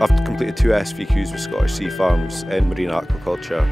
I've completed two SVQs with Scottish Sea Farms in marine aquaculture.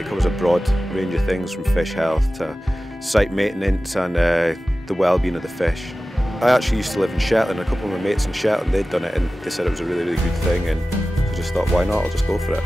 It covers a broad range of things from fish health to site maintenance and uh, the well-being of the fish. I actually used to live in Shetland. A couple of my mates in Shetland, they'd done it and they said it was a really, really good thing and I just thought, why not? I'll just go for it.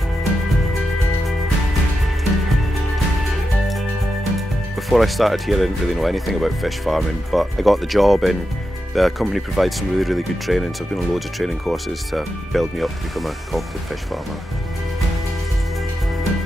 Before I started here, I didn't really know anything about fish farming, but I got the job and the company provides some really, really good training, so I've been on loads of training courses to build me up to become a competent fish farmer.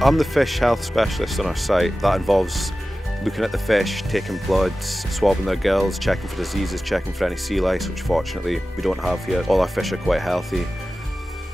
I'm the fish health specialist on our site. That involves looking at the fish, taking bloods, swabbing their gills, checking for diseases, checking for any sea lice, which fortunately we don't have here. All our fish are quite healthy.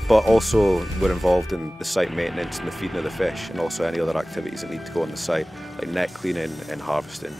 But also we're involved in the site maintenance and the feeding of the fish and also any other activities that need to go on the site, like net cleaning and harvesting.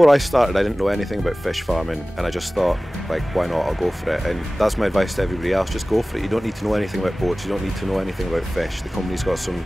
Before I started, I didn't know anything about fish farming, and I just thought, like, why not? I'll go for it. And that's my advice to everybody else: just go for it. You don't need to know anything about boats. You don't need to know anything about fish. The company's got some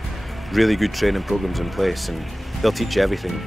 really good training programs in place, and they'll teach you everything.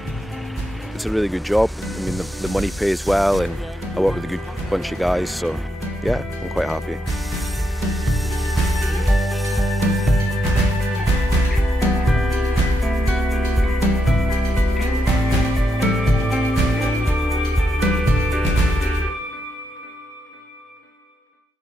It's a really good job. I mean, the, the money pays well, and I work with a good bunch of guys, so yeah, I'm quite happy.